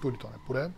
Tudy to nepůjde.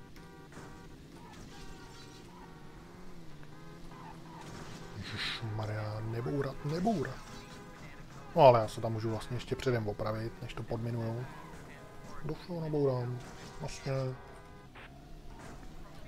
Maria, nebourat, nebourat. No ale já se tam můžu vlastně ještě předem opravit, než to podminuju. Došlo, nebourám. Vlastně.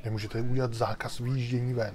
Nemůžete udělat zákaz výjíždění ven.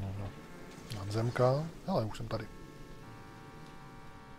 No. Nadzemka. Ale už jsem tady.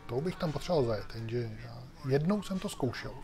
To bych tam potřeboval zajet, jenže jednou jsem to zkoušel.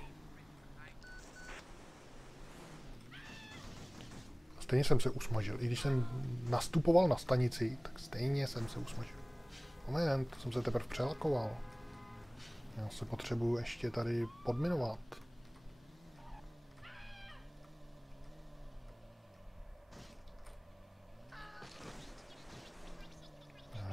Stejně jsem se usmažil. I když jsem nastupoval na stanici, tak stejně jsem se usmažil. Moment, jsem se teprve přelakoval. Já se potřebuju ještě tady podminovat.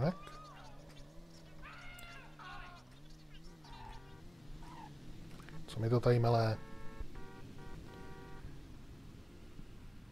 Tak. Co mi to tady melé?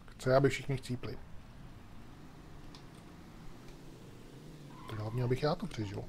Chce, aby všichni chcípli. Tak hlavně, abych já to přežil.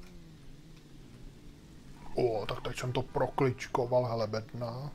O, tak teď jsem to prokličkoval, hele, bedna.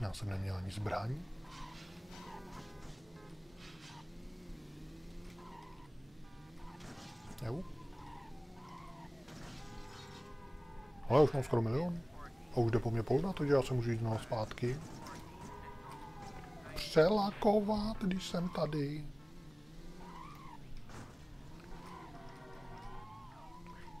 Já jsem neměl ani zbraň. Jo. Ale už mám skoro milion. A už jde po mě polda, takže já se můžu jít na zpátky. Přelakovat, když jsem tady.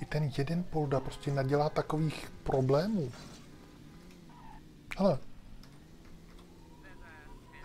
I ten jeden polda prostě nadělá takových problémů. Ale.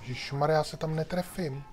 Ježišmarja, já se tam netrefím.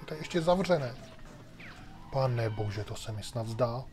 Je to ještě zavřené. Pane bože, to se mi snad zdá.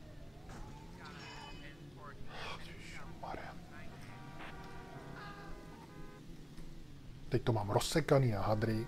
Teď to mám rozsekaný na hadry.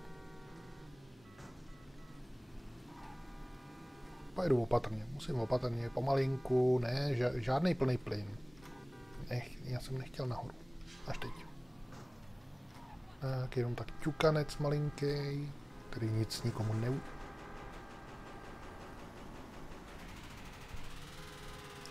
Pojedu opatrně, musím opatrně, pomalinku, ne, žádný plný plyn. Nech, já jsem nechtěl nahoru. Až teď. Tak, jenom tak ťukanec malinký, který nic nikomu ne...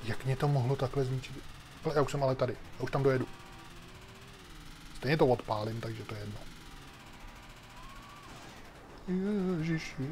Jak mě to mohlo takhle zničit? Já už jsem ale tady, já už tam dojedu. Stejně to odpálím, takže to je jedno. Ježiši.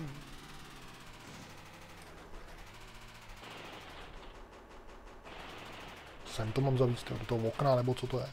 Sem to mám zavíst, do toho okna, nebo co to je?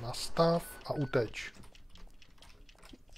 Nastav a uteč.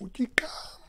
Utíkám.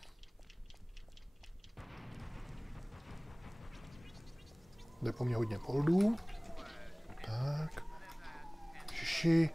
Jde po mně hodně poldů. Tak. Šiši.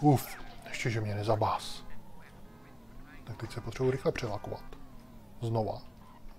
Uf, ještě, že mě nezabás. Tak teď se potřebuji rychle přelakovat. Znova.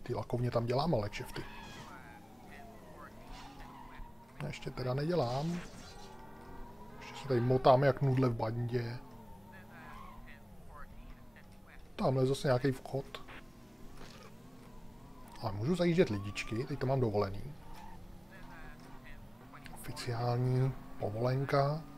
Ty lakovně tam dělám ale kšefty. Ještě teda nedělám. Ještě se tady motáme jak nudle v bandě. Tamhle je zase nějaký vchod. Ale můžu zajíždět lidičky, teď to mám dovolený oficiální povolenka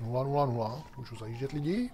000, můžu zajíždět lidi.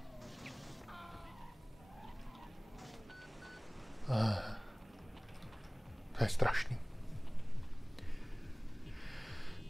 Eh, to je strašný.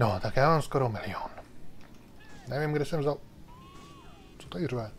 No, tak já mám skoro milion. Nevím, kde jsem vzal... Co tady řve?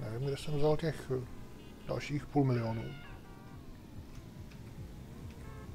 Nevím, kde jsem vzal těch eh, dalších půl milionů.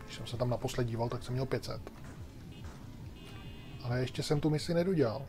Když jsem se tam naposled díval, tak jsem měl 500. Ale ještě jsem tu misi nedodělal.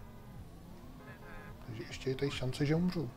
Takže ještě je tady šance, že umřu.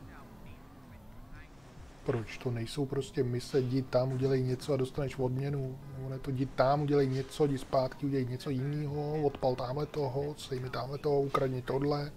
Proč to nejsou prostě mise, jdi tam, udělej něco a dostaneš odměnu. Ne to jdi tam, udělej něco, jdi zpátky, udělej něco jiného, odpal tamhle toho, mi tamhle toho, ukradni tohle,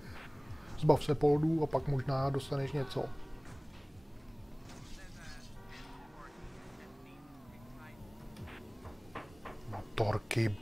zbav se poldů a pak možná dostaneš něco. Motorky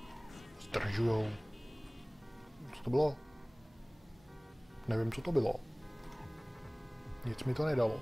zdržujou to bylo? Nevím, co to bylo. Nic mi to nedalo.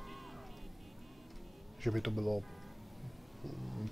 Že by to bylo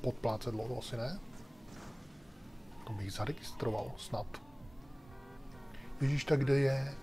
podplácedlo, to asi ne. To bych zaregistroval snad. Ježíš, tak kde je?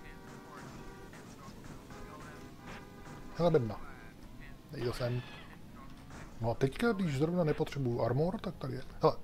Hele, bedna. Nejde sem. No a teďka, když zrovna nepotřebuju armor, tak tady je. Hele.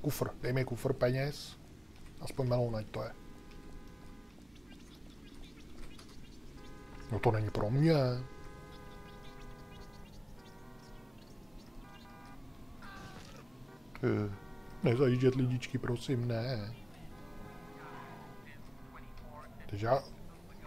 Kufr. Dej mi kufr peněz. Aspoň melon, ať to je. No to není pro mě. Eh, Nezajíždět lidičky, prosím, ne. Takže já,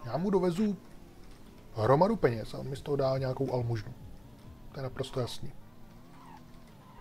já mu dovezu hromadu peněz a on mi z toho dá nějakou almužnu. To je naprosto jasný.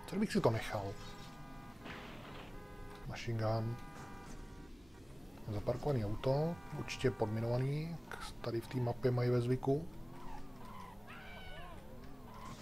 Co bych si to nechal? Machine gun. Zaparkovaný auto, určitě podminovaný, tady v té mapě mají ve zvyku.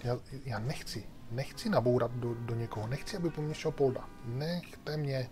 Já, já nechci, nechci nabourat do, do někoho, nechci, aby po mně šel polda. Nechte mě.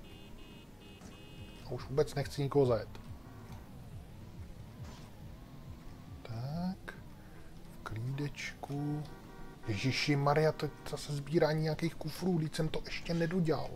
A už vůbec nechci nikoho zajet. Tak, v klídečku. Ježiši Maria, to je zase sbírání nějakých kufrů, když jsem to ještě nedodělal.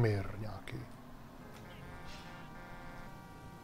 Miramir nějaký.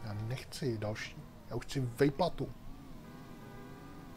Já nechci další. Já už chci vejplatu.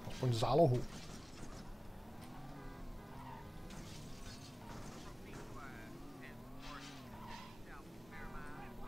Aspoň zálohu.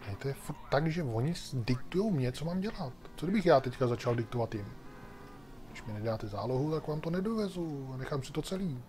Ne, to je furt tak, že oni diktujou mě, co mám dělat. Co kdybych já teďka začal diktovat jim? Když mi nedáte zálohu, tak vám to nedovezu a nechám si to celý.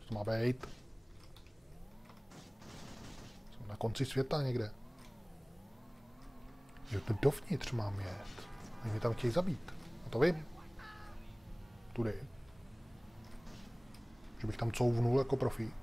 Co to má být? Konci světa někde. Jo, to dovnitř mám jet. Oni mě tam chtějí zabít. A to vím. Tudy. Že bych tam couvnul jako profík.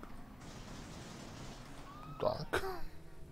Tak.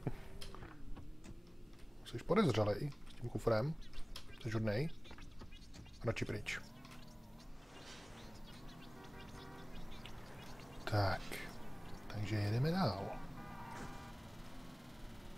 Jsi podezřelej s tím kufrem. Jsi hodnej. Radši pryč. Tak. Takže jedeme dál.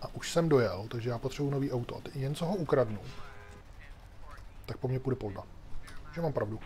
A už jsem dojel, takže já potřebuji nový auto. A jen co ho ukradnu, tak po mně půjde polda. Že mám pravdu.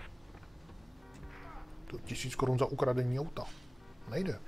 To tisíc korun za ukradení auta. Nejde.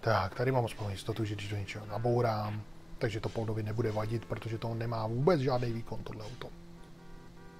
Tak, tady mám aspoň jistotu, že když do něčeho nabourám, takže to Poldovi nebude vadit, protože to nemá vůbec žádný výkon, tohle auto.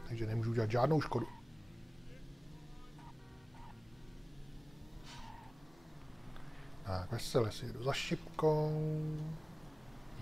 Takže nemůžu udělat žádnou škodu. Tak, veselé si jedu za šipkou.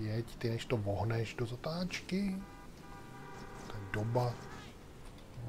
Jeď ty, než to vohneš do zatáčky. To je doba.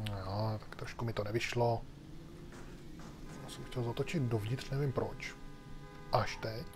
No, tak trošku mi to nevyšlo. Já jsem chtěl zatočit dovnitř, nevím proč. Až teď.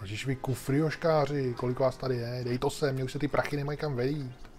Ježiš, vy kufrioškáři, kolik vás tady je, dej to sem, mě už se ty prachy nemají kam vejít.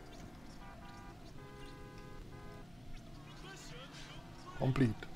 Complete.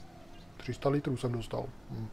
300 litrů jsem dostal. Hm.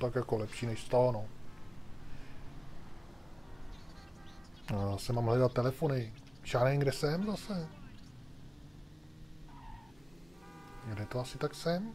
Tak jako lepší než 100, no. No, zase mám hledat telefony. Žádný, kde jsem zase. Kde to asi tak jsem?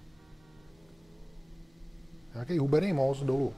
Nějaký hubený most dolů.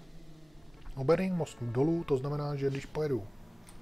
Hubený most dolů, to znamená, že když pojedu,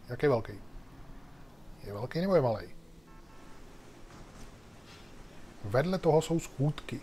jak je velký? Je velký nebo je malý? Vedle toho jsou schůdky.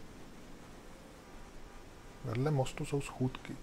Vedle mostu jsou schůdky.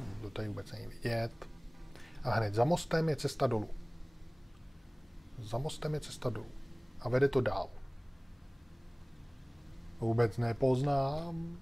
Hm, to tady vůbec není vidět. A hned za mostem je cesta dolů. Za mostem je cesta dolů. A vede to dál. Vůbec nepoznám.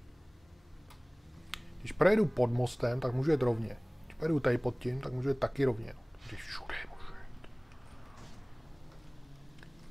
Když projedu pod mostem, tak můžu jet rovně. Když projedu tady pod tím, tak můžu jet taky rovně. Když všude můžu jet.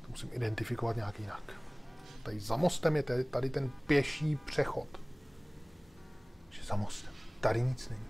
To musím identifikovat nějak jinak. Tady za mostem je tady ten pěší přechod. Že za mostem. Tady nic není.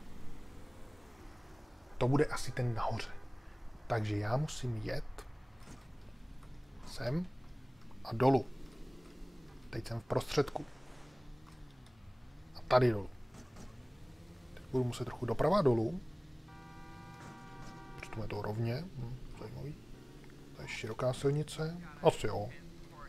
To bude asi ten nahoře. Takže já musím jet sem a dolů. Teď jsem v prostředku. A tady dolů. Teď budu muset trochu doprava dolů. Přestupme to rovně. Hm, zajímavý. To je široká silnice. Asi jo.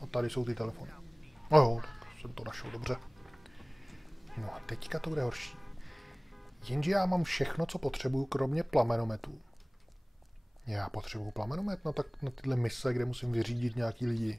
A tady jsou ty telefony. No jo, tak jsem to našel dobře. No a teďka to bude horší. Jenže já mám všechno, co potřebuju, kromě plamenometů. Já potřebuju plamenomet, no tak na tyhle mise, kde musím vyřídit nějaký lidi.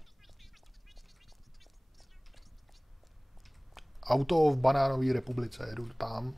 Auto v banánové republice, jedu tam.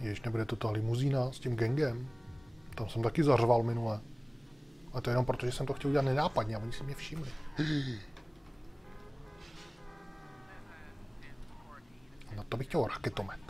Jež nebude to ta limuzína s tím gengem. Tam jsem taky zařval minule. A to jenom proto, že jsem to chtěl udělat nenápadně a oni si mě všimli. No to bych chtěl raketomet.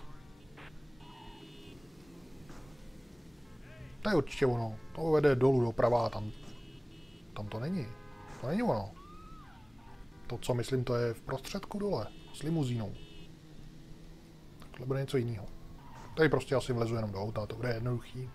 To je určitě ono. To vede dolů doprava a tam, tam to není. To není ono. To, co myslím, to je v prostředku dole. S limuzínou. Takhle bude něco jiného. Tady prostě asi vlezu jenom do auta, to bude jednoduchý.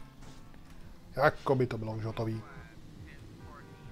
Jako by to bylo už hotový.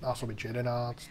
Násobič 11.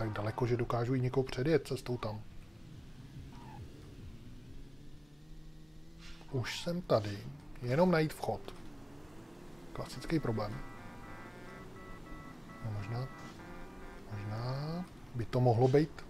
tak daleko, že dokážu i někoho předjet cestou tam. Už jsem tady. Jenom najít vchod. Klasický problém. No možná, možná by to mohlo být.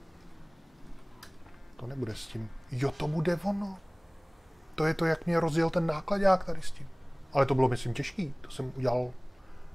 To nebude s tím. Jo, to bude ono. To je to, jak mě rozjel ten nákladák tady s tím. Ale to bylo, myslím, těžký. To jsem udělal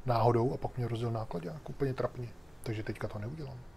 náhodou a pak mě rozjel nákladák úplně trapně. Takže teďka to neudělám.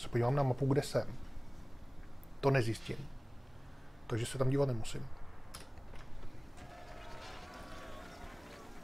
Se podívám na mapu, kde jsem. To nezjistím. Takže se tam dívat nemusím.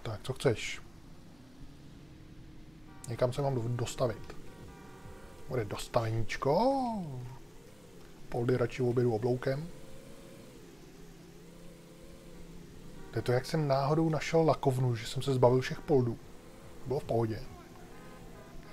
Tak, co chceš? Někam se mám dostavit. Bude dostaveníčko. Poldy radši obědu obloukem. To je to, jak jsem náhodou našel lakovnu, že jsem se zbavil všech poldů. Bylo v pohodě.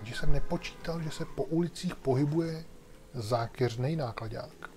Takže jsem nepočítal, že se po ulicích pohybuje zákeřný nákladák,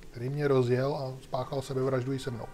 který mě rozjel a spáchal sebevraždu i se mnou.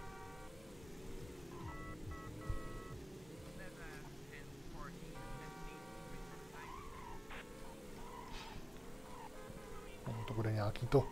No, to bude nějaký to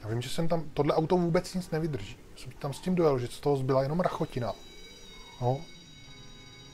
já vím, že jsem tam, tohle auto vůbec nic nevydrží. Jsem tam s tím dojel, že z toho zbyla jenom rachotina. No,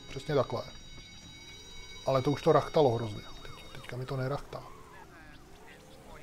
přesně takhle. Ale to už to rachtalo hrozně. Teď, teďka mi to nerachtá.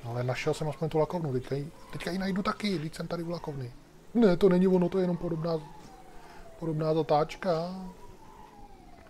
Ale našel jsem aspoň tu lakovnu, teďka ji, teďka ji najdu taky, teď jsem tady u lakovny. Ne, to není ono, to je jenom podobná, podobná zatáčka.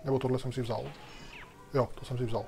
Nebo tohle jsem si vzal. Jo, to jsem si vzal.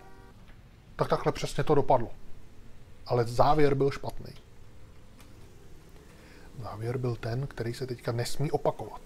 Tak takhle přesně to dopadlo. Ale závěr byl špatný. Závěr byl ten, který se teďka nesmí opakovat.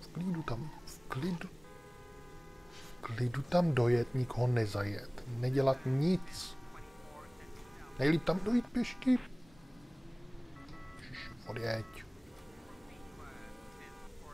V klidu tam, v klidu, v klidu tam dojet, nikoho nezajet, nedělat nic. Nejlíp tam dojít pěšky. Odjeď.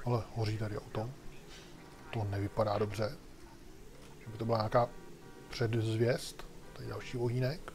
Ale hoří tady auto. To nevypadá dobře. Že by to byla nějaká předzvěst. Tady další ohýnek.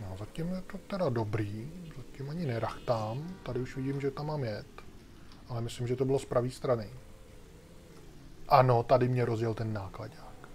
No, zatím je to teda dobrý, zatím ani nerachtám, tady už vidím, že tam mám jet, ale myslím, že to bylo z pravé strany. Ano, tady mě rozjel ten nákladák.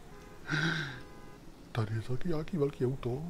Tady je taky nějaký velký auto.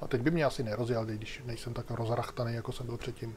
A teď by mě asi nerozjel, když nejsem tak rozrachtaný, jako jsem byl předtím.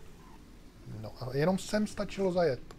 No, ale jenom sem stačilo zajet.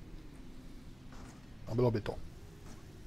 A bylo by to.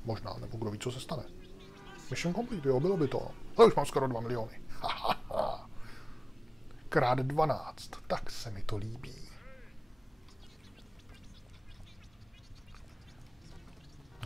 Možná, nebo kdo ví, co se stane. Mission complete, jo, bylo by to. Ale už mám skoro 2 miliony. Krát 12. Tak se mi to líbí.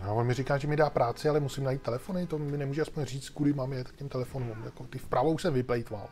No, on mi říká, že mi dá práci, ale musím najít telefony, to mi nemůže aspoň říct, kudy mám jet k těm telefonům. Jako ty vpravo už jsem vyplejtval.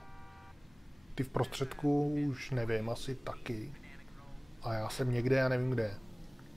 Ty v prostředku už nevím, asi taky. A já jsem někde, já nevím kde.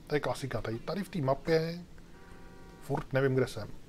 To je klasika. Tady, tady v té mapě furt nevím, kde jsem.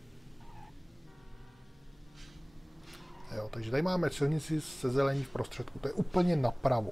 Jo, takže tady máme silnici se zelení v prostředku. To je úplně napravo.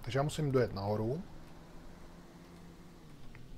Takže já musím dojet nahoru.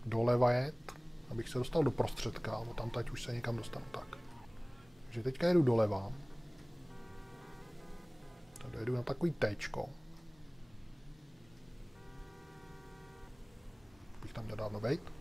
Doleva jet, abych se dostal do prostředka, nebo tam teď už se někam dostanu. Tak. Takže teďka jedu doleva. Tady jedu na takový Tčko. Bych tam měl dávno vejt.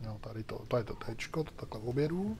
No, tady to, to je to Tčko, to takhle obědu.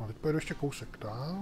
A teď pojedu ještě kousek dál.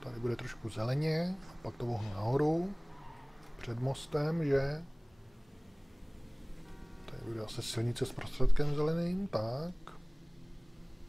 Tady bude trošku zeleně, a pak to vohnu nahoru. Před mostem, že? Tady bude zase silnice s prostředkem zeleným, tak.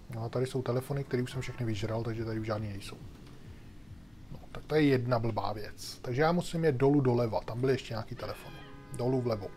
No a tady jsou telefony, které už jsem všechny vyžral, takže tady už žádný nejsou. No, Tak to je jedna blbá věc. Takže já musím jít dolů doleva. Tam byly ještě nějaký telefony. Dolů vlevo.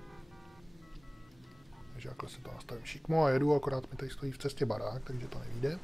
Takže takhle si to nastavím šikmo a jedu, akorát mi tady stojí v cestě barák, takže to nevíde.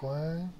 Tak, takhle.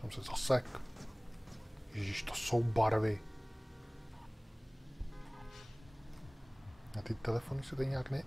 Tam se zasek. Ježíš, to jsou barvy. A ty telefony se tady nějak ne...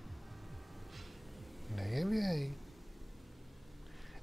Nejevěj.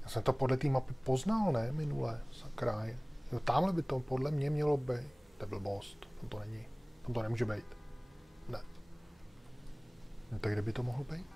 Já jsem to podle té mapy poznal, ne? Minule, sakra. Jo, tamhle by to podle mě mělo být. To je blbost. Tam to není. Tam to nemůže být. No, tak kde by to mohlo být?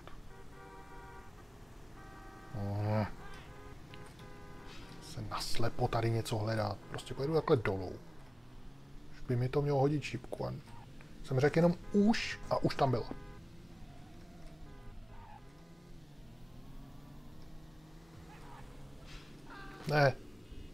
Hmm. Se naslepo tady něco hledat. Prostě pojedu takhle dolů. Už by mi to mělo hodit šipku. A jsem řekl jenom už a už tam byla. Ne,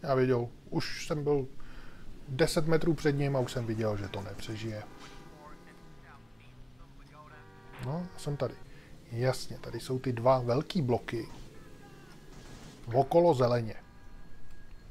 já viděl. Už jsem byl 10 metrů před ním a už jsem viděl, že to nepřežije. No, jsem tady. Jasně, tady jsou ty dva velký bloky okolo zeleně.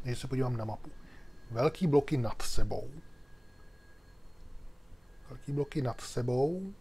Když se podívám na mapu. Velký bloky nad sebou. Velký bloky nad sebou.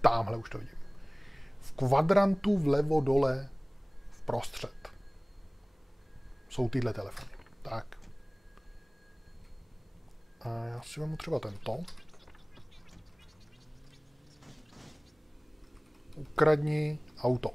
Tamhle už to vidím. V kvadrantu vlevo dole vprostřed jsou tyhle telefony. Tak. A já si vezmu třeba tento. Ukradni auto.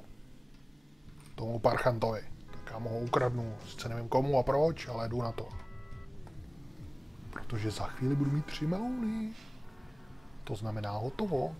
Tomu parchantovi. Tak já mu ho ukradnu. Sice nevím komu a proč, ale jdu na to. Protože za chvíli budu mít tři melouny. To znamená hotovo.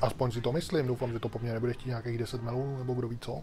Aspoň si to myslím, doufám, že to po mně nebude chtít nějakých 10 melonů, nebo kdo ví co.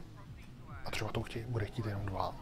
A třeba to chtě, bude chtít jenom dva.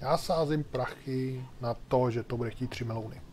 Já sázím prachy na to, že to bude chtít tři melouny.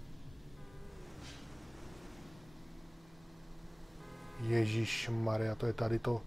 Ježíš Maria, to je tady to.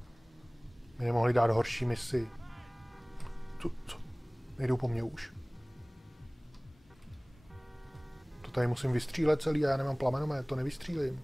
My nemohli dát horší misi. Co, co? Nejdou po mně už. To tady musím vystřílet celý a já nemám plamenomé, to nevystřílím.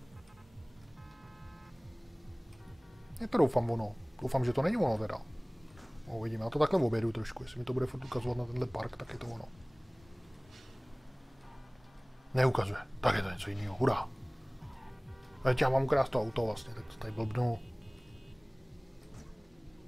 Je to doufám ono. Doufám, že to není ono teda. No, uvidíme, já to takhle obědu trošku. Jestli mi to bude furt ukazovat na tenhle park, tak je to ono. Neukazuje. Tak je to něco jiného. Hurá. Teď já mám ukrást to auto vlastně, tak to tady blbnu.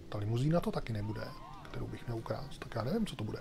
Ta limuzína to taky nebude, kterou bych měl ukrást. Tak já nevím, co to bude.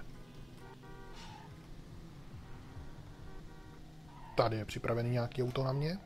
Tady je připravený nějaký auto na mě.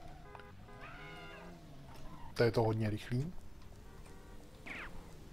To je to hodně rychlý.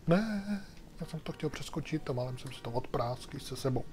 Ne, já jsem to chtěl přeskočit a malem jsem si to odprásky se sebou.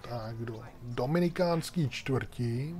Tak do Dominikánský čtvrtí.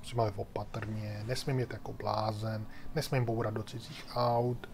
Musím ale opatrně, nesmím jet jako blázen, nesmím bourat do cizích aut.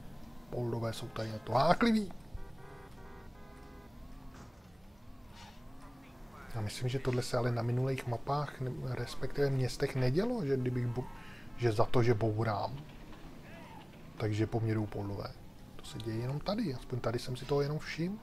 Poldové jsou tady na to hákliví. Já myslím, že tohle se ale na minulých mapách, respektive městech nedělo, že kdybych, že za to, že bourám, takže po mně jdou podlové. To se děje jenom tady, aspoň tady jsem si toho jenom všim.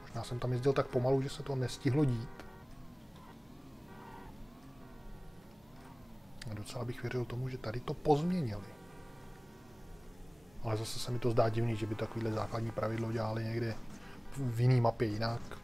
Možná jsem tam jezdil tak pomalu, že se to nestihlo dít. A docela bych věřil tomu, že tady to pozměnili. Ale zase se mi to zdá divný, že by takovýhle základní pravidlo dělali někde v jiný mapě jinak.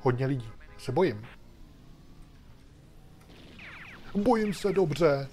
Hodně lidí. Se bojím. Bojím se dobře.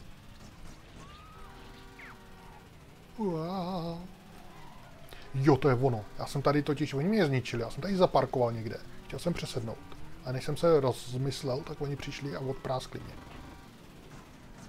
Jo, to je ono. Já jsem tady totiž, oni mě zničili, já jsem tady zaparkoval někde. Chtěl jsem přesednout. A než jsem se rozmyslel, tak oni přišli a odpráskli mě.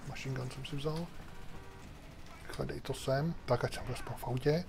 Machine gun jsem si vzal. Rychle dej to sem. Tak, ať jsem aspoň v autě.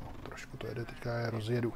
No, trošku to jede, teďka je rozjedu.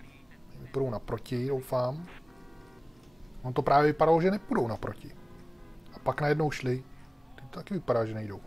Půjdou naproti, doufám. On to právě vypadalo, že nepůjdou naproti pak najednou šli. Ty to taky vypadá, že nejdou.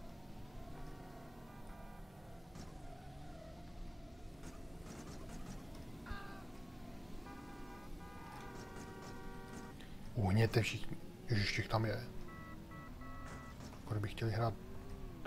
Uhněte všichni. Ježiš, těch tam je. Kdyby chtěli hrát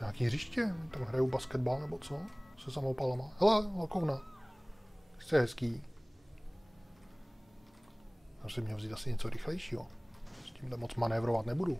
nějaký hřiště, tam hrajou basketbal nebo co? Se samopalama. Hele, lakovna. Jste hezký. Já si měl vzít asi něco rychlejšího. S tímhle moc manévrovat nebudu.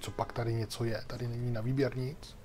Co pak tady něco je? Tady není na výběr nic.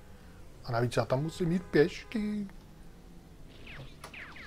A navíc já tam musím mít pěšky.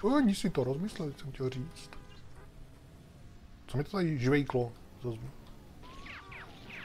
Oni si to rozmysleli, jsem chtěl říct. Co mi to tady žvejklo?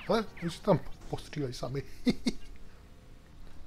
Ale oni si tam postřílej sami.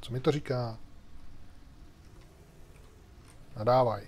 Co mi to říká? Nadávaj.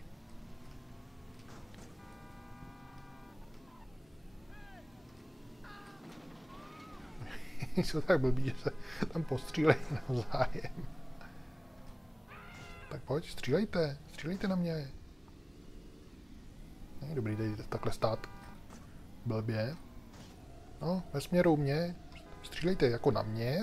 Jsou tak blbí, že se tam postřílejí navzájem. Tak pojď, střílejte, střílejte na mě. Není dobrý tady takhle stát blbě. No, ve směru mě. Střílejte jako na mě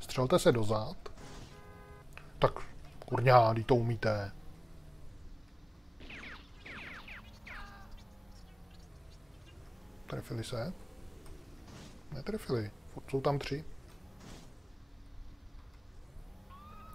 střelte se dozad. Tak, kurňa, to umíte. Trefili se? Netrefili. Furt jsou tam tři.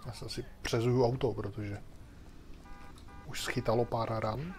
Já se asi přezuju auto, protože už schytalo pár ran.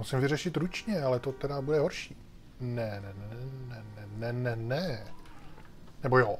Musím vyřešit ručně, ale to teda bude horší. Ne, ne, ne, ne, ne, ne, ne, ne. Nebo jo.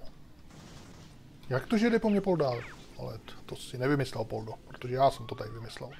Jak to, že jde po mně pol dál? Ale to, to si nevymyslel Poldo, protože já jsem to tady vymyslel.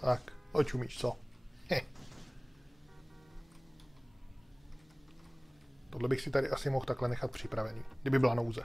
Tak, hoď umíš, co? Heh. Tohle bych si tady asi mohl takhle nechat připravený, kdyby byla nouze.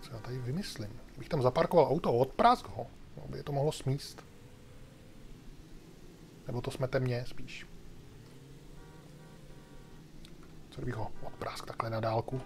Co já tady vymyslím? Kdybych tam zaparkoval auto, odprásk ho, no, by je to mohlo smíst. Nebo to smete mě spíš. Co kdybych ho odprásk takhle na dálku?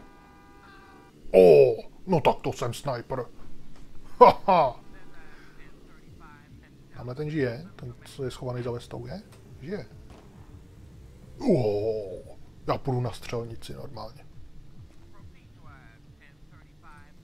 O, no tak to jsem sniper. Haha. Tamhle ten žije, ten, co je schovaný za vestou, je? Žije. O, já půjdu na střelnici normálně.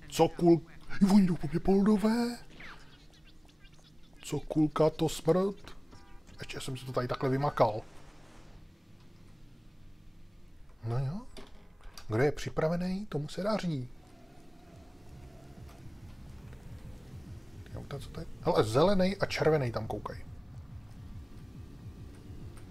Co kul... Oni jdou po mě poldové? Co kulka to smrt? Ještě jsem si to tady takhle vymakal. No jo. Kdo je připravený, tomu se daří. Auta, co to je? Hele, zelený a červený tam koukaj.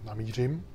Namířím.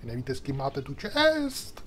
Vy nevíte, s kým máte tu čest.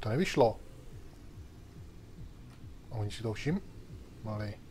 To nevyšlo. A oni si to všim? Mali.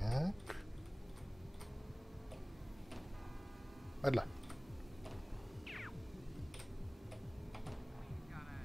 Tak. Vedle.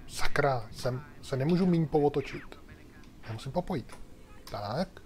Sakra, jsem, se nemůžu míň povotočit. Já musím popojit. Tak.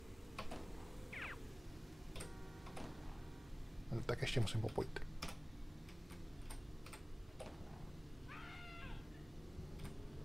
Tak ještě musím popojit.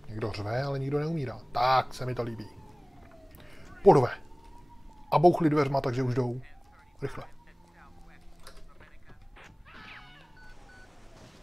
Někdo řve, ale nikdo neumírá. Tak se mi to líbí. Podové. A bouchli dveřma, takže už jdou. Rychle.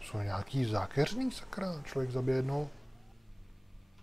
Jsou nějaký zákeřný sakra? Člověk zabije jedno.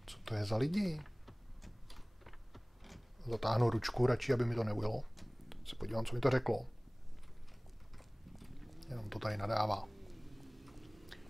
Co to je za lidi? Zatáhnu ručku radši, aby mi to neujelo. Se podívám, co mi to řeklo. Jenom to tady nadává.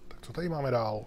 Tak co tady máme dál?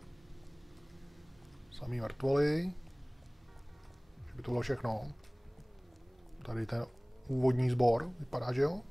Samý mrtvoly. Že by to bylo všechno. Tady ten úvodní sbor, vypadá, že jo?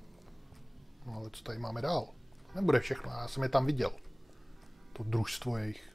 No ale co tady máme dál? Nebude všechno, já jsem je tam viděl. To družstvo jejich.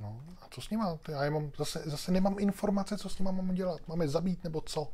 No a co s nima? Já je mám, zase, zase nemám informace, co s nima mám dělat. Máme zabít nebo co?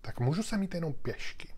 Tak můžu se mít jenom pěšky.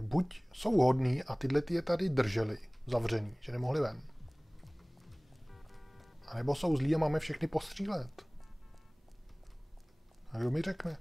Tak buď jsou hodní a tyhle ty je tady drželi zavřený, že nemohli ven. A nebo jsou zlí a máme všechny postřílet. A kdo mi řekne?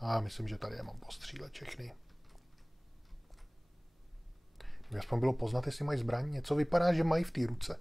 A myslím, že tady je mám postřílet všechny. Kdyby aspoň bylo poznat, jestli mají zbraň. Něco vypadá, že mají v té ruce.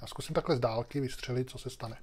Já zkusím takhle z dálky vystřelit, co se stane.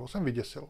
Někoho jsem vyděsil.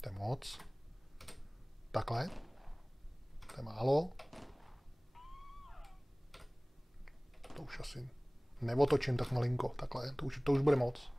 To je moc. Takhle. To je málo. To už asi neotočím tak malinko. Takhle, to už, to už bude moc.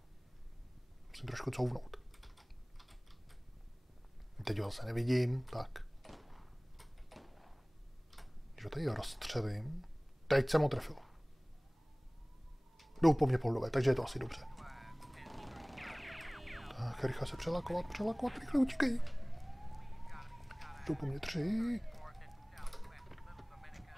Musím trošku couvnout. Teď ho se nevidím, tak. Když ho tady rozstřelím. Teď jsem ho trefil. Jdou po mně poldové, takže je to asi dobře. Tak, rychle se přelakovat, přelakovat, rychle utíkej. Jdou po mně tři.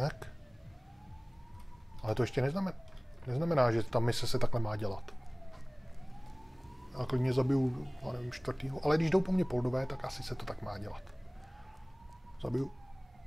Tak. Ale to ještě neznamená, neznamená, že ta mise se takhle má dělat. A klidně zabiju, já nevím, čtvrtýho. Ale když jdou po mně poldové, tak asi se to tak má dělat. Zabiju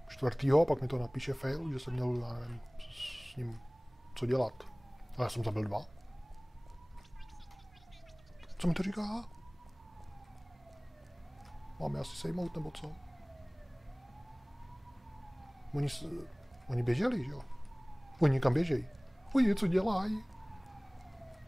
čtvrtýho pak mi to napíše fail, že jsem měl, já nevím, s ním co dělat. Ale já jsem zabil dva. Co mi to říká? Máme asi sejmout nebo co? Oni, oni běželi, že jo? Oni někam běžejí. Oni něco dělají.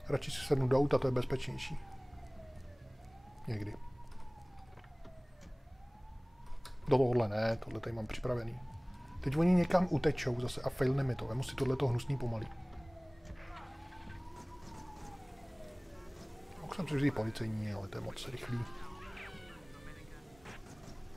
Radši si sednu do auta, to je bezpečnější. Někdy. Do tohohle ne, tohle tady mám připravený. Teď oni někam utečou zase a failne mi to. Vemu si tohleto hnusný pomalý. Mohl jsem si vzít policejní, ale to je moc rychlý.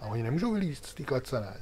A oni nemůžou vylízt z té klece, ne?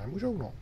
Nemůžou, no.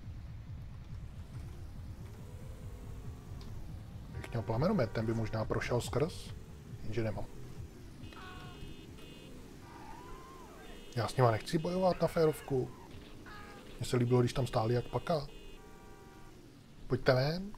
Bych měl plamenomet, ten by možná prošel skrz, jenže nemám. Já s nima nechci bojovat na férovku. Mně se líbilo, když tam stáli jak paka. Pojďte ven.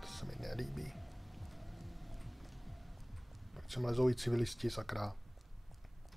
To se mi nelíbí. Proč sem lezou i civilisti, sakra.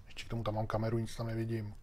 Ještě k tomu tam mám kameru, nic tam nevidím.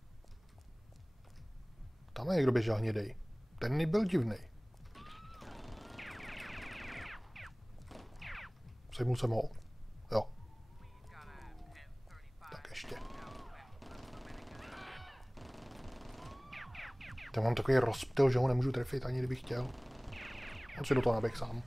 Tam je někdo běžel hnědej. Ten byl divný. Sejmul jsem ho. Jo. Tak ještě. Tam mám takový rozptyl, že ho nemůžu trefit, ani kdybych chtěl. On si do toho naběh sám.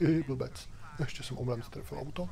I blbec. Ještě jsem omylem strefil auto.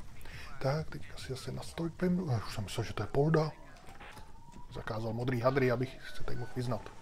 Tak, teď asi asi nastoupím. Už jsem myslel, že to je polda. Zakázal modrý hadry, abych se tady mohl vyznat.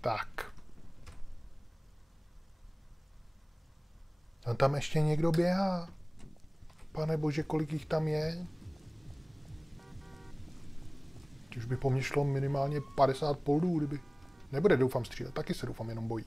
Tak. A tam ještě někdo běhá. Pane bože, kolik jich tam je? Už by po mně šlo minimálně 50 poldů, kdyby... Nebude doufám střílet, taky se doufám jenom bojí.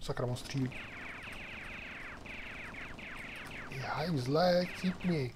Sakra, on střílí. Jaj, zlé, cípni.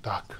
Tak.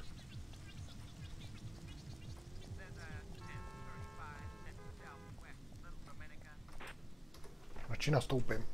Radši nastoupím.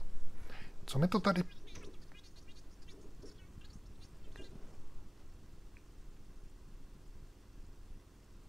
Co mi to tady...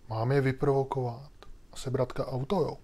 Mám je vyprovokovat a sebratka auto, jo?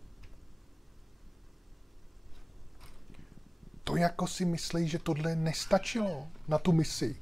To jako si myslí, že tohle nestačilo na tu misi.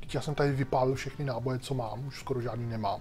Teď já jsem tady vypálil všechny náboje, co mám, už skoro žádný nemám.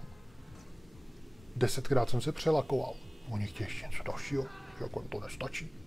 Desetkrát jsem se přelakoval. Oni chtějí ještě něco dalšího, jako to nestačí.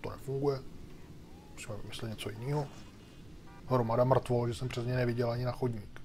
To nefunguje. Musíme vymyslet něco jiného. Hromada mrtvol, že jsem přes ně neviděl ani na chodník.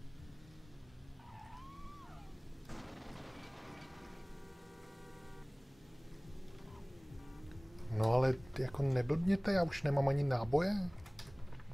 No ale jako neblbněte, já už nemám ani náboje.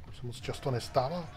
To se moc často nestává.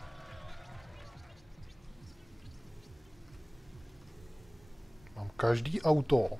Mám každý auto.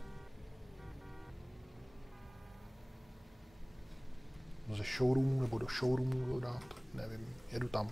Showroomu nebo do showroomu dodat, nevím, jedu tam.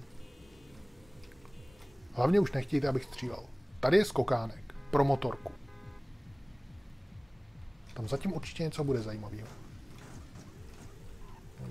Hlavně už nechtějte, abych střílel. Tady je skokánek pro motorku. Tam zatím určitě něco bude zajímavého.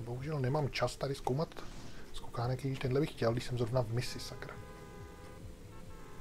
Bohužel nemám čas tady zkoumat skokánek, když tenhle bych chtěl, když jsem zrovna v misi, sakra.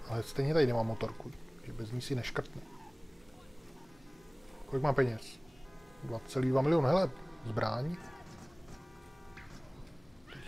Ale stejně tady nemám motorku, že bez ní si neškrtnu. Kolik má peněz? 2,2 milion, hele, zbraň.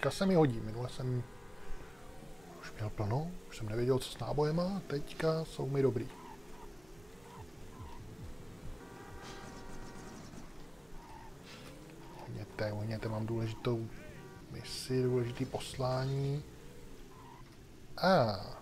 Teďka se mi hodí, minule jsem Už měl plno, už jsem nevěděl, co s nábojema, teďka jsou mi dobrý. Honěte, honěte, mám důležitou misi, důležitý poslání. A ah,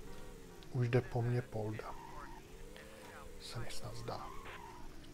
už jde po mně Polda. Se mi snad zdá.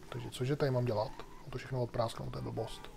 Takže cože tady mám dělat? To všechno odprásknout, to je blbost.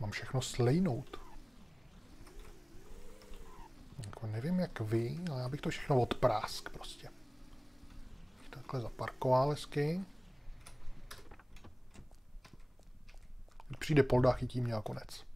Mám všechno slejnout. Jako nevím jak vy, ale já bych to všechno odprásk prostě. Takhle zaparkoval hezky. Přijde polda, chytí mě a konec.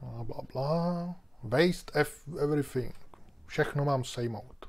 Bla, bla, bla. Waste everything. Všechno mám sejmout.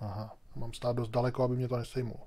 Aha, mám stát dost daleko, aby mě to nesejmulo.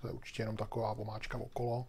To je určitě jenom taková pomáčka okolo.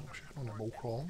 No, všechno nebouchlo.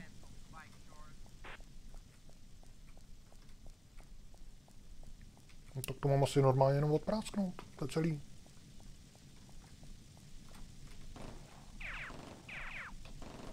No tak to mám asi normálně jenom odprásknout. To je celý.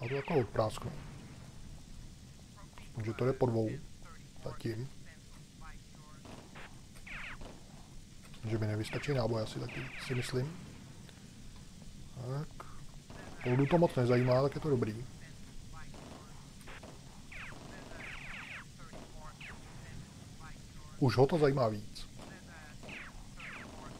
A to jako odprásknu. Takže to jde po dvou. Zatím. Že mi nevystačí náboj asi taky, si myslím. Tak. Poldu to moc nezajímá, tak je to dobrý. Už ho to zajímá víc.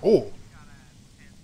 O, oh,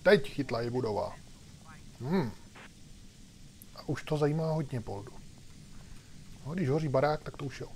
teď chytla je budova. Hmm. A už to zajímá hodně Poldu. No, když hoří barák, tak to už jo.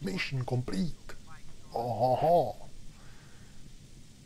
Mission complete. Ohoho.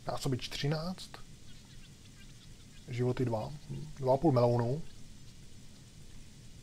Násobič 13. Životy 2. 2,5 melounů.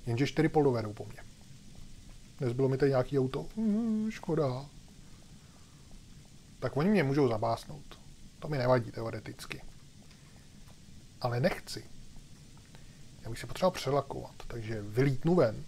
Jenže 4 pol dovedou po mně. Nezbylo mi tady nějaký auto. Hmm, škoda. Tak oni mě můžou zabásnout. To mi nevadí teoreticky. Ale nechci. Já bych si potřeboval přelakovat, takže vylítnu ven.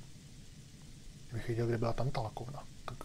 Kdybych viděl, kde byla tam ta lakovna. Tak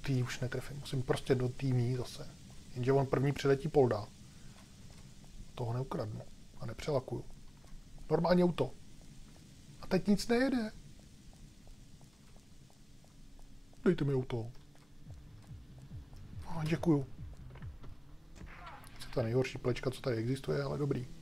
ty už netrefím. Musím prostě do týmí zase. Jenže on první přiletí polda. Toho neukradnu. A nepřelakuju. Normálně auto. A teď nic nejede. Dejte mi auto. A děkuju. Je to nejhorší plečka, co tady existuje, ale dobrý.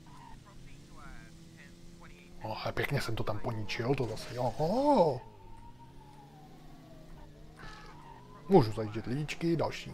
Oh, pěkně jsem to tam poničil, to zase, jo. Můžu zajíždět lidičky, další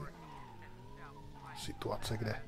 situace, kde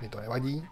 mi to nevadí.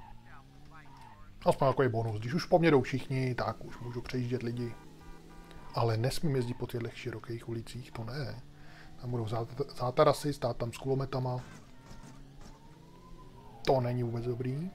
Aspoň jako je bonus. Když už po mně jdou všichni, tak už můžu přejíždět lidi. Ale nesmím jezdit po těchto širokých ulicích, to ne. Tam budou zátarasy, stát tam s kulometama. To není vůbec dobrý.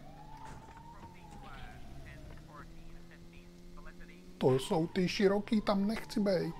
To jsou ty široký, tam nechci být.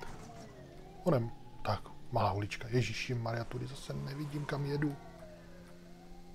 Onem. Tak, malá ulička. Ježíši Maria, tudy zase nevidím, kam jedu.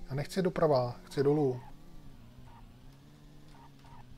Já nechci doprava, chci dolů.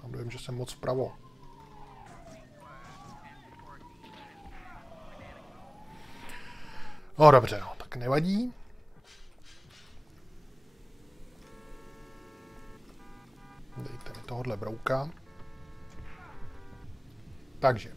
Tam dojem, že jsem moc vpravo. No dobře, no, tak nevadí. Dejte mi tohohle brouka. Takže.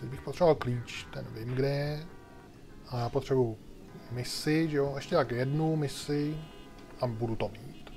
Teď bych potřeboval klíč, ten vím kde je. A já potřebuji misi, že jo, ještě tak jednu misi a budu to mít.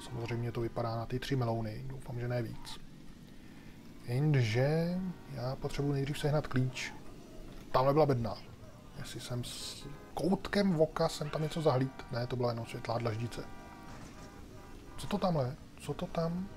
Samozřejmě to vypadá na ty tři melouny, doufám, že ne víc. Jenže já potřebuji nejdřív sehnat klíč. Tamhle byla bedna. Jestli jsem s koutkem oka jsem tam něco zahlíd. Ne, to byla jenom světlá dlaždice. Co to tamhle? Co to tam?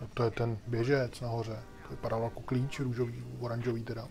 No to je ten běžec nahoře. To vypadalo jako klíč, růžový, oranžový teda.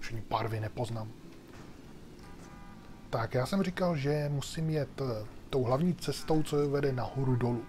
Už ani barvy nepoznám. Tak, já jsem říkal, že musím jet eh, tou hlavní cestou, co vede nahoru dolů.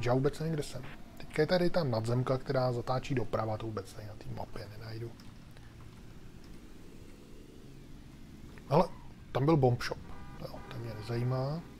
Já vůbec nevím, kde jsem. Teďka je tady ta nadzemka, která zatáčí doprava, to vůbec tady na té mapě nenajdu. Ale tam byl bomb shop. Jo, ten mě nezajímá.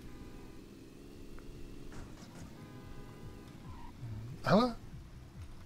Hele,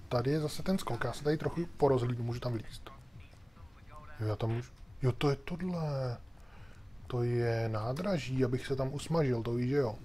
tady je zase ten skok, já se tady trochu porozhlídnu, můžu tam vlízt. Jo, já tam můžu... Jo, to je tohle. To je nádraží, abych se tam usmažil, to víš, že jo.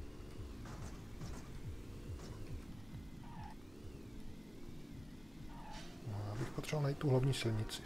No, já bych potřeboval najít tu hlavní silnici.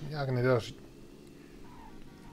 To nějak nedaří.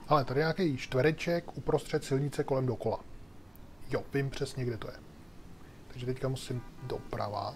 Ale tady nějaký čtvereček uprostřed silnice kolem dokola. Jo, vím přesně, kde to je. Takže teďka musím doprava.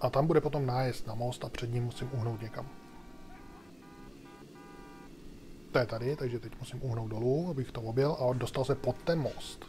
A tam bude potom nájezd na most a před ním musím uhnout někam. To je tady, takže teď musím uhnout dolů, abych to objel a dostal se pod ten most.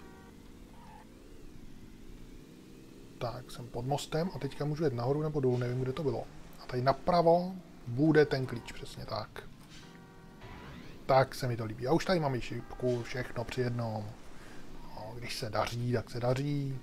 Tak, jsem pod mostem a teďka můžu jít nahoru nebo dolů, nevím, kde to bylo. A tady napravo bude ten klíč, přesně tak. Tak se mi to líbí. A už tady mám i šipku, všechno při jednom. No, když se daří, tak se daří.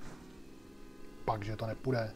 Pak, že to nepůjde.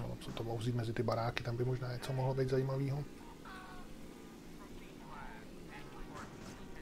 No, co to vzít mezi ty baráky, tam by možná něco mohlo být zajímavého.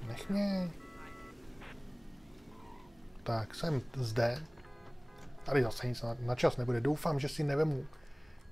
Nech mě. Tak, jsem zde. Tady zase nic na, na čas nebude. Doufám, že si nevemu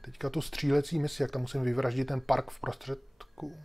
teďka tu střílecí misi, jak tam musím vyvraždit ten park v prostředku.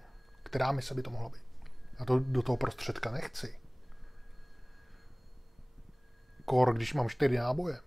Která mise by to mohla být? Já to do toho prostředka nechci. Kor, když mám čtyři náboje.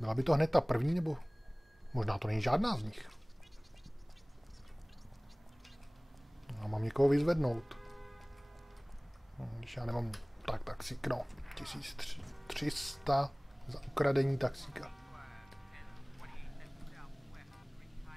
Byla by to hned ta první, nebo možná to není žádná z nich. Já mám někoho vyzvednout. Když já nemám tak taxík, no, 1300 za ukradení taxíka.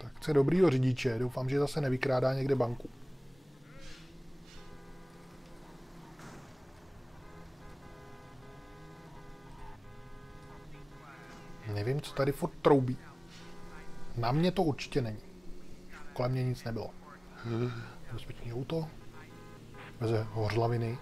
Tak chce dobrýho řidiče, doufám, že zase nevykrádá někde banku. Nevím, co tady furt troubí. Na mě to určitě není. Kolem mě nic nebylo. Bezpečný auto. Bez hořlaviny.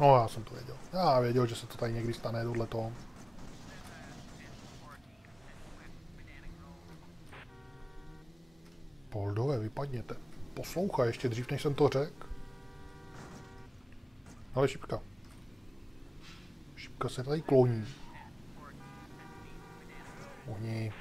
No, já jsem to věděl. Já věděl, že se to tady někdy stane, tohleto. Poldové, vypadněte. Poslouchaj, ještě dřív, než jsem to řekl. Ale šipka. Šipka se tady kloní. Oni.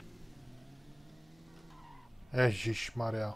Ježíš Maria.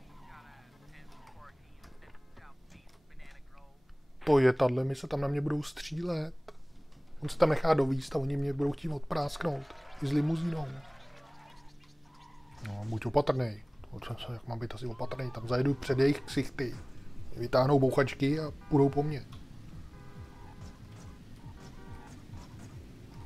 To je tahle, my se tam na mě budou střílet. On se tam nechá dovíst a oni mě budou chtít odprásknout. I s limuzínou. No, buď opatrný. Jak mám být asi opatrný. Tam zajedu před jejich ksichty. Vytáhnou bouchačky a půjdou po mně.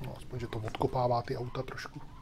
No, aspoň, že to odkopává ty auta trošku.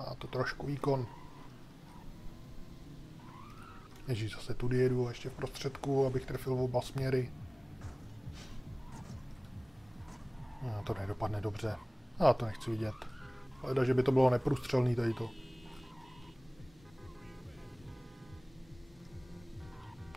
Má to trošku výkon. Ježíš, zase tudy jedu ještě v prostředku, abych trefil v oba směry. No, to nedopadne dobře. Já to nechci vidět. Leda, že by to bylo neprůstřelný tady to.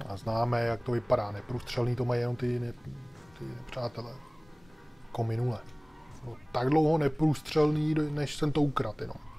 A známe, jak to vypadá. Neprůstřelný to mají jenom ty, ne, ty nepřátelé. Jako minule. No, tak dlouho neprůstřelný, než jsem to ukradl jenom.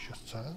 600.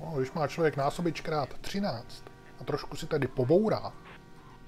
No, když má člověk násobičkrát 13 a trošku si tady pobourá,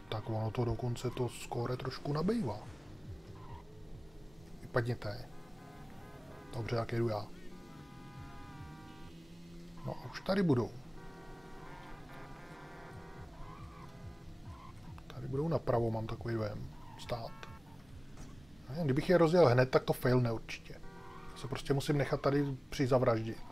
tak ono to dokonce to skóre trošku nabývá. Vypadněte. Dobře, jak jedu já. No a už tady budou. Tady budou napravo, mám takový dojem. Stát. Kdybych je rozjel hned, tak to failne určitě. Se prostě musím nechat tady přizavraždit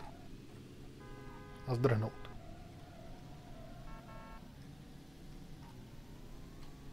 a zdrhnout.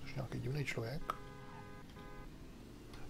Jsi nějaký divný člověk.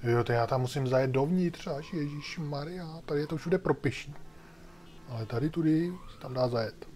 Jo, to já tam musím zajet dovnitř až, Ježíš Maria, tady je to všude propiší. Ale tady tudy se tam dá zajet.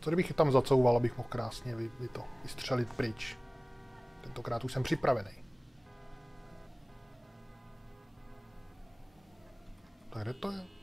Co kdybych je tam zacouval, abych mohl krásně vy, vy to vystřelit pryč. Tentokrát už jsem připravený. Tak kde to je?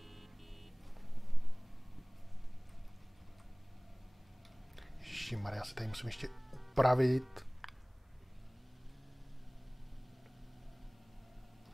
Ježíši Maria, si tady musím ještě upravit.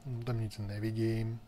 Hm, Tam nic nevidím.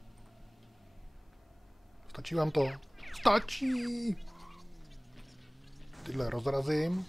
Stačí vám to? Stačí! Tyhle rozrazím.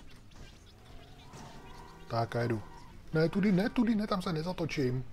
Tak a jedu. Ne, tudy, ne, tudy, ne, tam se nezatočím.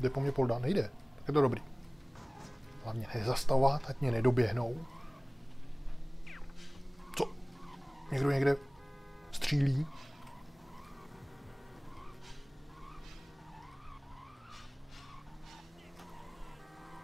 Jde po mně polda, nejde. Tak je to dobrý. Hlavně nezastavovat, ať mě nedoběhnou. Co? Někdo někde střílí?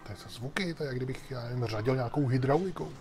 To za zvuky, to je jak kdybych, já nevím, řadil nějakou hydraulikou.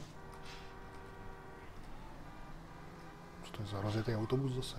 Co to je za rozjetý autobus zase?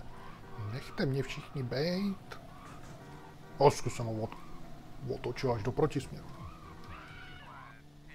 Nechte mě všichni bejt. O, zkusím ho od, otočil až do protisměru.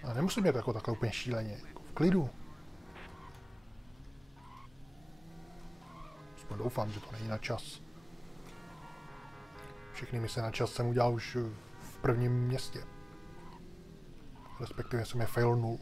A nemusím být jako takhle úplně šíleně, jako v klidu. Aspoň doufám, že to není na čas. Všechny mise na čas jsem udělal už v prvním městě. Respektive jsem je failnul.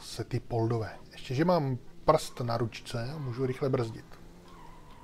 Se ty poldové. Ještě, že mám prst na ručce a můžu rychle brzdit.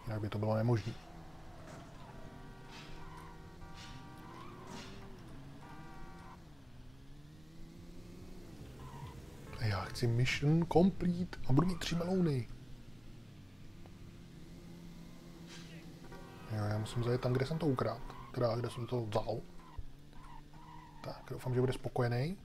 Jinak by to bylo nemožné. Chci mission complete a budu mít tři melouny. Jo, já musím zajet tam, kde jsem to ukrát. Teda, kde jsem to vzal. Tak, doufám, že bude spokojený.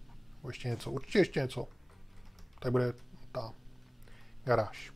Ještě něco, určitě ještě něco. Tady bude ta garáž.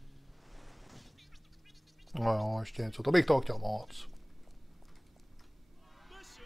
No jo, ještě něco, to bych toho chtěl moc.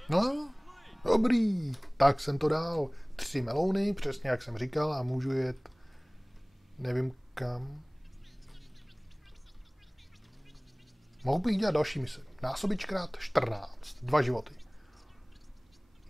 No, dobrý, tak jsem to dal. Tři melouny, přesně jak jsem říkal, a můžu jet nevím kam. Mohu bych dělat další mise. Násobičkrát 14, dva životy.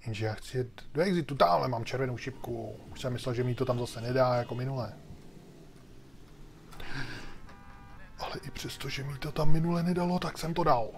Jenže já chci jet do exitu, tamhle mám červenou šipku. Už jsem myslel, že mi to tam zase nedá jako minule. Ale i přesto, že mi to tam minule nedalo, tak jsem to dal.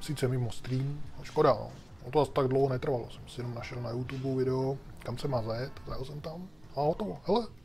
Sice mimo stream, a škoda, no. no to asi tak dlouho netrvalo. Jsem si jenom našel na YouTube video, kam se má zajet, zajel jsem tam a hotovo. Hele.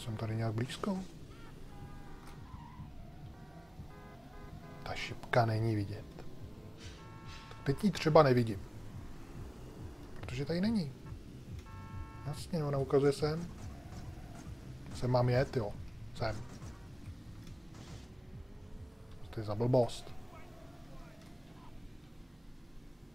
Jsem tady nějak blízko. Ta šipka není vidět. Teď ji třeba nevidím. Protože tady není. Jasně, ona ukazuje sem. Sem mám jet, jo. Sem. To je za blbost?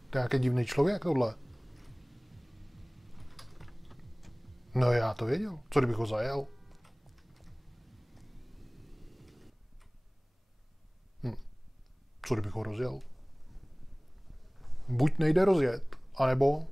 To je nějaký divný člověk tohle. No já to věděl. Co kdybych ho zajel? Hm. Co kdybych ho rozjel? Buď nejde rozjet, anebo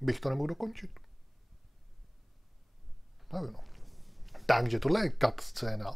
bych to nemohl dokončit. Nevím. No. Takže tohle je cut scéna.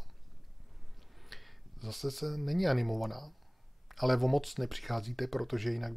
Zase se není animovaná, ale o moc nepřicházíte, protože jinak,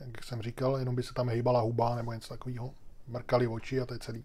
jak jsem říkal, jenom by se tam hejbala huba nebo něco takového. Mrkali oči a to je celý.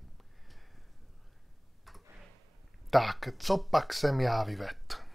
Tak, co pak jsem já vyvedl?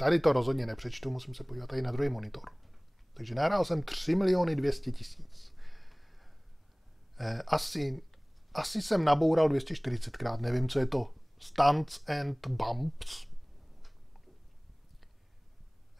Tady to rozhodně nepřečtu, musím se podívat tady na druhý monitor. Takže nahrál jsem 3 miliony 200 tisíc. Eh, asi, asi jsem naboural 240krát, nevím, co je to. Stunts and bumps.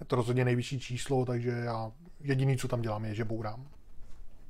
Je to rozhodně nejvyšší číslo, takže já jediný, co tam dělám, je, že bourám.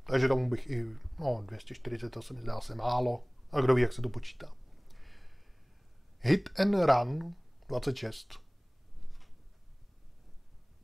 Takže tomu bych i, no 240, to se mi zdá se málo. A kdo ví, jak se to počítá. Hit and run 26.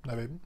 Nevím.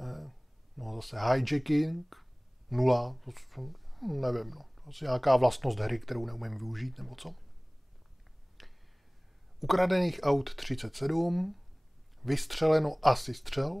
Eh, no zase hijacking 0. To, to, nevím, no. Asi nějaká vlastnost hry, kterou neumím využít, nebo co. Ukradených aut 37. Vystřeleno asi střel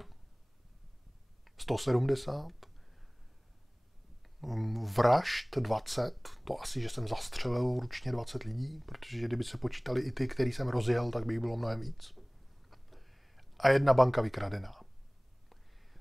170. Vražd 20, to asi, že jsem zastřelil ručně 20 lidí, protože kdyby se počítali i ty, který jsem rozjel, tak by jich bylo mnohem víc. A jedna banka vykradená.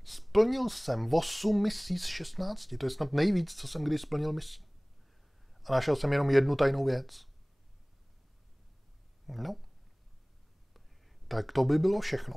Splnil jsem 8 misí z 16, to je snad nejvíc, co jsem kdy splnil misí. A našel jsem jenom jednu tajnou věc. No. Tak to by bylo všechno.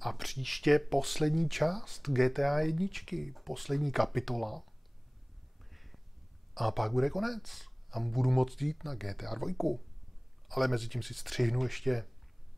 A příště poslední část GTA 1, poslední kapitola. A pak bude konec. A budu moct jít na GTA 2. ale mezi tím si střihnu ještě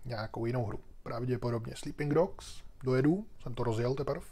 nějakou jinou hru. Pravděpodobně Sleeping Dogs, dojedu, jsem to rozjel teprve.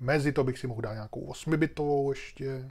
Mezi to bych si mohl dát nějakou 8-bitovou ještě,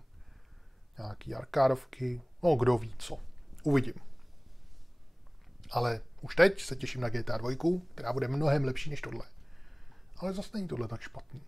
nějaký arkádovky, no kdo ví co. Uvidím. Ale už teď se těším na GTA 2, která bude mnohem lepší než tohle. Ale zase není tohle tak špatný.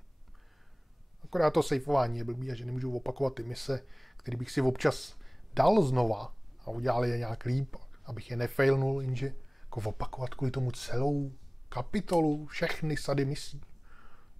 Akorát to sejfování je blbý a že nemůžu opakovat ty mise, které bych si občas dal znova a udělal je nějak líp, abych je nefailnul, jenže jako opakovat kvůli tomu celou kapitolu, všechny sady misí.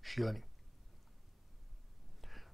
Šílený.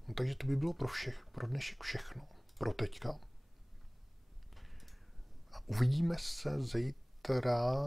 No, takže to by bylo pro, všech, pro dnešek všechno. Pro teďka. A uvidíme se zítra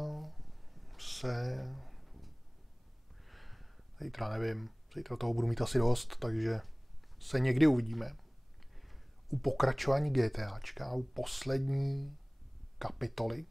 se... Zítra nevím. Zítra toho budu mít asi dost, takže se někdy uvidíme. U pokračování GTAčka, u poslední kapitoly.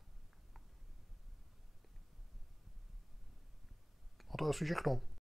A to je asi všechno.